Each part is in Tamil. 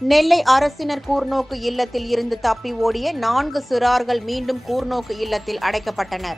நெல்லை அரசினர் கூர்நோக்கு இல்லத்தில் இருந்து தப்பி ஓடிய நான்கு சிறார்கள் மீண்டும் கூர்நோக்கு இல்லத்தில் அடைக்கப்பட்டனர்.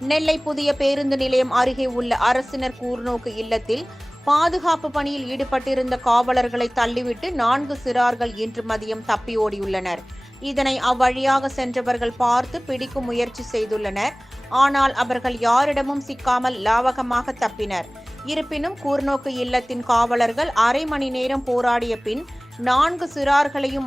நெல்லை புதிய பேருந்து நிலையம் அருகே உள்ள அரசினர் கூர்நோக்கு இல்லத்தில் பாதுகாப்பு பணியில் ஈடுபட்டிருந்த காவலர்களை தள்ளிவிட்டு நான்கு சிறார்கள் இன்று மதியம் தப்பி ஓடியுள்ளனர். இதனை அவ்வழியாக சென்றவர்கள் பார்த்து பிடிக்கும் முயற்சி செய்துள்ளனர். ஆனால் அவர்கள் யாரிடமும் சிக்காமல் லாவகமாக தப்பினர். இருப்பினும் கூர்நோக்கு இல்லத்தின் காவலர்கள் அரை மணி நேரம் போராடிய பின் நான்கு சிறார்களையும்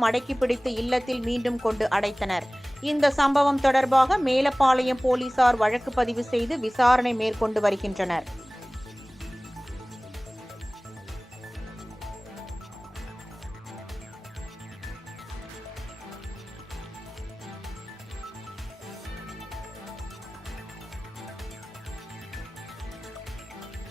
அடக்கி பிடித்து இல்லத்தில் மீண்டும் கொண்டு அடைத்தனர். இந்த சம்பவம் தொடர்பாக மேலப்பாளையம் போலீசார் வழக்கு பதிவு செய்து விசாரணை மேற்கொண்டு வருகின்றனர்.